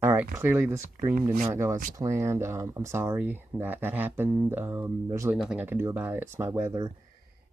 Alright, clearly the stream did not go as planned. Um, I'm sorry that that happened. Um, there's really nothing I can do about it. It's my weather.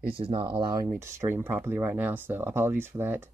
It's just not allowing me to stream properly right now, so apologies for that.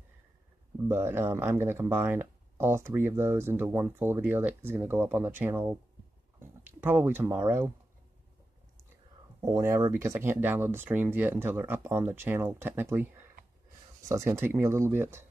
But um, I'm going to combine all three of those into one full video that is going to go up on the channel probably tomorrow or whenever because I can't download the streams yet until they're up on the channel technically. So it's going to take me a little bit.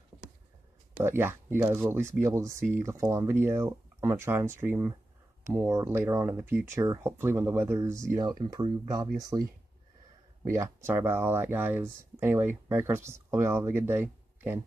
But yeah, you guys will at least be able to see the full-on video. I'm going to try and stream more later on in the future. Hopefully when the weather's, you know, improved, obviously. But yeah, sorry about all that, guys. Anyway, Merry Christmas. Hope you all have a good day. Again.